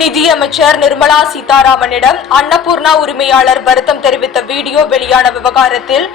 நிதியமைச்சர் நிர்மலா சீதாராமனிடம் அன்னபூர்ணா உரிமையாளர் வருத்தம் தெரிவித்த வீடியோ வெளியான விவகாரத்தில்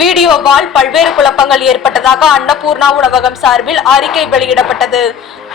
வீடியோவால் பல்வேறு குழப்பங்கள் ஏற்பட்டதாக அன்னபூர்ணா உணவகம் சார்பில் அறிக்கை வெளியிடப்பட்டது.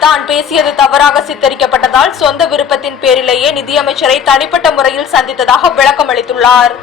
தான் பேசியது தவறாக சித்தரிக்கப்பட்டதால் சொந்த விருப்பத்தின் பேரிலேயே நிதியமைச்சரை தனிப்பட்ட முறையில் சந்தித்ததாக விளக்கம் அளித்துள்ளார்.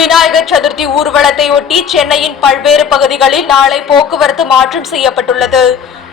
விநாயகர் சதுர்த்தி ஊர்வலத்தையொட்டி சென்னையின் பல்வேறு பகுதிகளில் நாளை போக்குவரத்து மாற்றம் செய்யப்பட்டுள்ளது.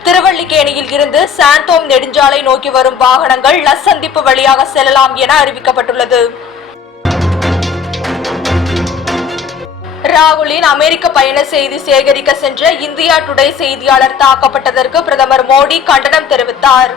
திருவள்ளிக்கேணியில் இருந்து சாந்தோம் நெடுஞ்சாலை நோக்கி வரும் வாகனங்கள் லஸ் சந்திப்பு வழியாக செல்லலாம் என அறிவிக்கப்பட்டுள்ளது. ராகுலின் அமெரிக்க பயண செய்தி சேகரிக்க சென்ற இந்தியா டுடே செய்தியாளர் தாக்கப்பட்டதற்கு பிரதமர் மோடி கண்டனம் தெரிவித்தார்.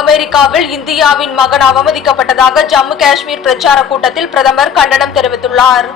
அமெரிக்காவில் இந்தியாவின் மகன் அவமதிக்கப்பட்டதாக ஜம்மு காஷ்மீர் பிரச்சார கூட்டத்தில் பிரதமர் கண்டனம் தெரிவித்துள்ளார்.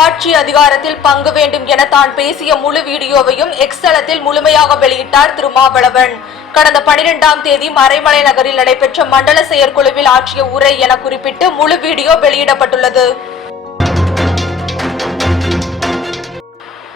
ஆட்சி அதிகாரத்தில் பங்கு வேண்டும் என தான் பேசிய முழு வீடியோவையும் எக்ஸ் தளத்தில் முழுமையாக வெளியிட்டார் திருமாவளவன். கடந்த பனிரெண்டாம் தேதி மறைமலை நகரில் நடைபெற்ற மண்டல செயற்குழுவில் ஆற்றிய உரை என குறிப்பிட்டு முழு வீடியோ வெளியிடப்பட்டுள்ளது.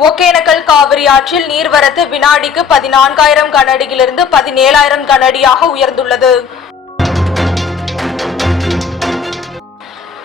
ஒகேனக்கல் காவிரி ஆற்றில் நீர்வரத்து வினாடிக்கு பதினான்காயிரம் கனஅடியிலிருந்து பதினேழாயிரம் கனஅடியாக உயர்ந்துள்ளது.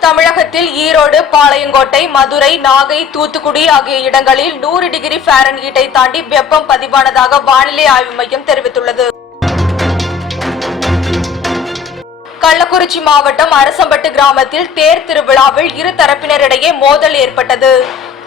தமிழகத்தில் ஈரோடு பாளையங்கோட்டை மதுரை நாகை தூத்துக்குடி ஆகிய இடங்களில் நூறு டிகிரி ஃபாரன்ஹீட்டை தாண்டி வெப்பம் பதிவானதாக வானிலை ஆய்வு மையம் தெரிவித்துள்ளது. கள்ளக்குறிச்சி மாவட்டம் அரசம்பட்டு கிராமத்தில் தேர் திருவிழாவில் இரு தரப்பினரிடையே மோதல் ஏற்பட்டது.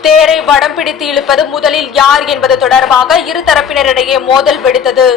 தேரை வடம் பிடித்து இழுப்பது முதலில் யார் என்பது தொடர்பாக இரு தரப்பினரிடையே மோதல் வெடித்தது.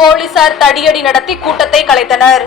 போலீசார் தடியடி நடத்தி கூட்டத்தை கலைத்தனர்.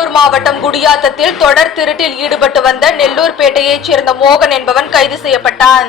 வேலூர் மாவட்டம் குடியாத்தத்தில் தொடர் திருட்டில் ஈடுபட்டு வந்த நெல்லூர்பேட்டையைச் சேர்ந்த மோகன் என்பவன் கைது செய்யப்பட்டான்.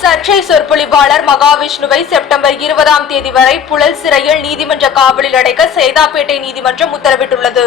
சர்ச்சை சொற்பொழிவாளர் மகாவிஷ்ணுவை செப்டம்பர் இருபதாம் தேதி வரை புழல் சிறையில் நீதிமன்ற காவலில் அடைக்க சேதாப்பேட்டை நீதிமன்றம் உத்தரவிட்டுள்ளது.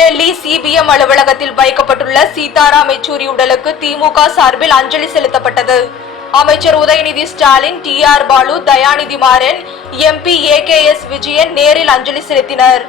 டெல்லி சிபிஎம் அலுவலகத்தில் வைக்கப்பட்டுள்ள சீதாராம் யெச்சூரி உடலுக்கு திமுக சார்பில் அஞ்சலி செலுத்தப்பட்டது. அமைச்சர் Udhayanidhi Stalin T R Baalu Dayanidhi Maran MP A K S Vijayan நேரில் அஞ்சலி செலுத்தினர்